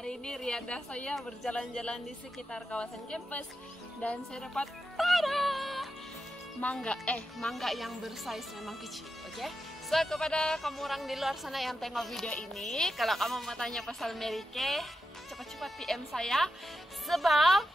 Hari ini Riada saya berjalan-jalan di sekitar kawasan kampus dan saya dapat tada mangga eh mangga yang bersaiz memang kecil oke? Okay? so kepada kamu orang di luar sana yang tengok video ini kalau kamu mau tanya pasal Merike cepat-cepat PM saya. Sebab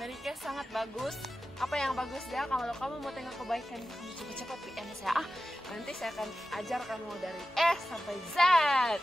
Merike sangat bagus. Apa yang bagus dia? Kalau kamu mau tengok kebaikan kamu cepat-cepat PM saya ah. Nanti saya akan ajar kamu dari S sampai Z.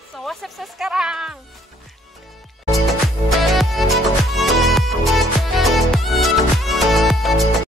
So whatsapp saya sekarang?